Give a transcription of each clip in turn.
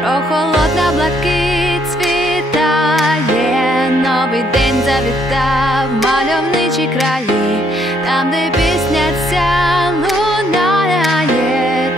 прохолодна блакит світає, новий день завітав мальовничі краї, там, де пісня ця лунає,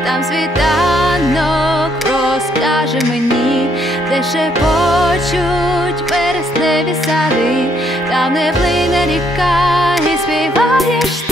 там світанок розкаже мені, де ще почуть вересневі сади, там не плине ріка і співаєш ти.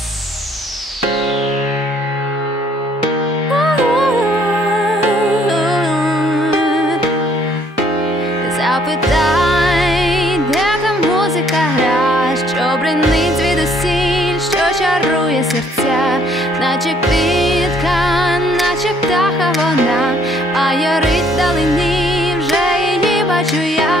Що бринить звідусіль, що чарує серця, наче квітка, наче птаха вона, а ярить далині, вже її бачу я,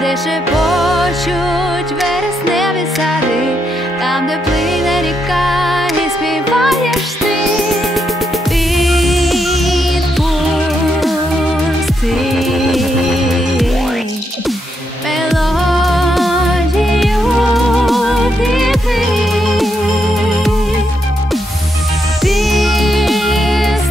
де шепочуть вересневі сади, там, де плине